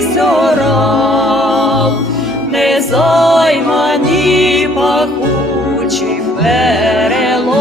і сором, не займані пахучі перелоги.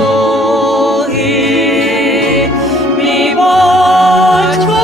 Мій батько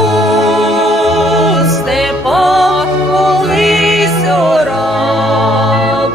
у степах колись орав,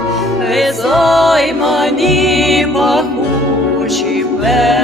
не займані пахучі перелоги.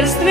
vers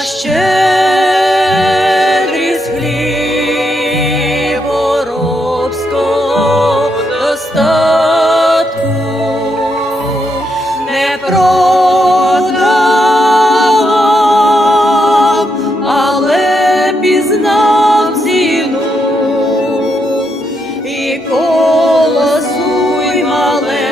posture.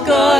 Let.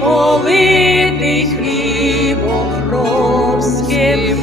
Политий хлібом робським.